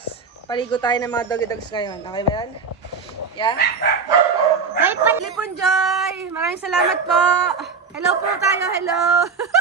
guys. Paligo tayo ng mga doggy dogs ngayon. Okay ba yan? Yeah? May pan... Lipon Joy! Maraming salamat po! Hello po tayo, hello!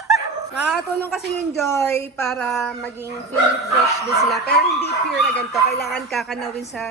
Nakakatulong kasi yung Joy para maging feel fresh din sila. Pero hindi pure na ganito. Kailangan kakanawin sa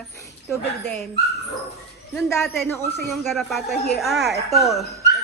tubig din. Noon dati, nung uso yung garapata here, ah, ito.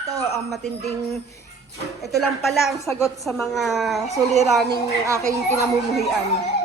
Ito ang matinding, ito lang pala ang sagot sa mga suliraning aking pinamumuhian.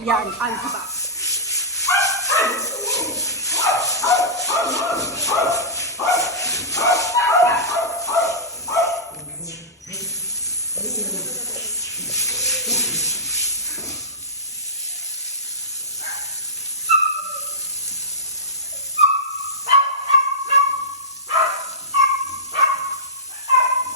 Yan, antibac.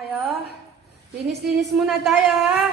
Ano? Linis-linis muna tayo ha.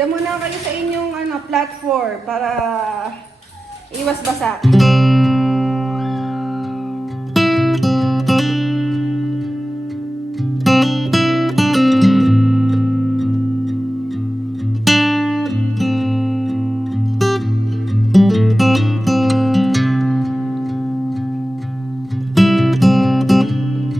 Diyan muna kayo sa inyong ano, platform para iwas basa.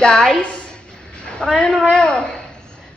Guys. Pakala naman kayo.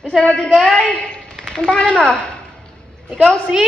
Bisa natin, guys. Ang pangalan mo? Ikaw si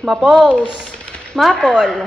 Maples. Maple.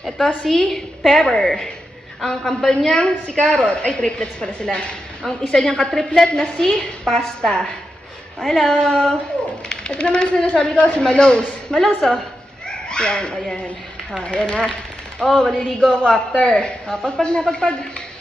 Ito si Pepper. Ang kambal niyang si Carrot. Ay, triplets pala sila. Ang isa niyang katriplet na si Pasta. Oh, hello. Ito naman sinasabi ko si Malos. Malos, oh. Yan, ayan. Ah, ayan ha. Oh, maliligo ako after. Ah, pagpag na, pagpag.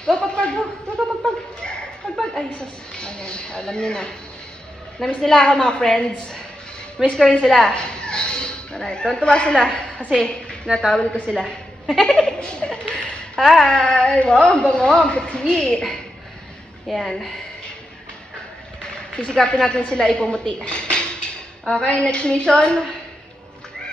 Go, pagpag, go. Go, go, pagpag. Pagpag. Ay, sus. Ayan, alam niyo na. Namiss nila ako mga friends. Miss ko rin sila. Alright, tuwan-tuwa sila. Kasi, natawal ko sila. Hi! Wow, ang bango, ang puti. Yan. Sisikapin natin sila ipumuti. Okay, next mission.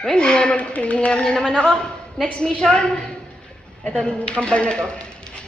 Well, hindi naman, hindi naman naman ako. Next mission. Ito ang kambal na to.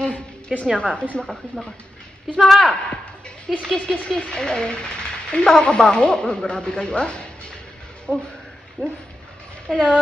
Hmm, kiss niya ka. Kiss mo ka, kiss mo ka. Kiss mo ka! Kiss, kiss, kiss, kiss. Ay, ay. Ano ba ako kabaho? Oh, grabe kayo ah. Oh. hmm. Hello.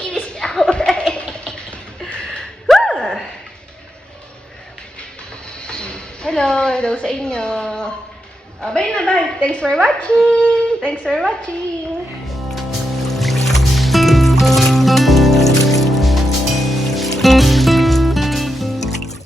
Kinis niya ako. Ah. Hello, hello sa inyo. Ah, bye na, bye. Thanks for watching. Thanks for watching.